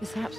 Is that.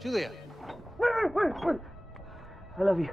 Julia! Wait, wait, wait! I love you.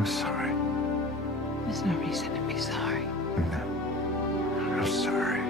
I'm sorry. There's no reason to be sorry. No. I'm sorry.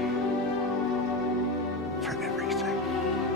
For everything.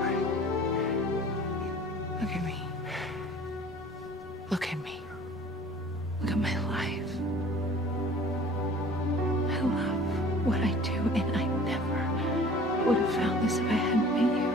I, Look at me. Look at me. Look at my life. I love what I do, and I never would have found this if I hadn't met you.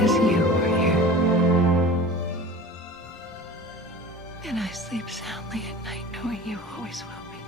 Happened because you are here. And I sleep soundly at night knowing you always will be.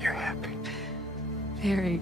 You're happy. Very.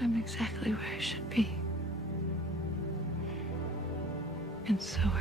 I'm exactly where I should be. And so are you.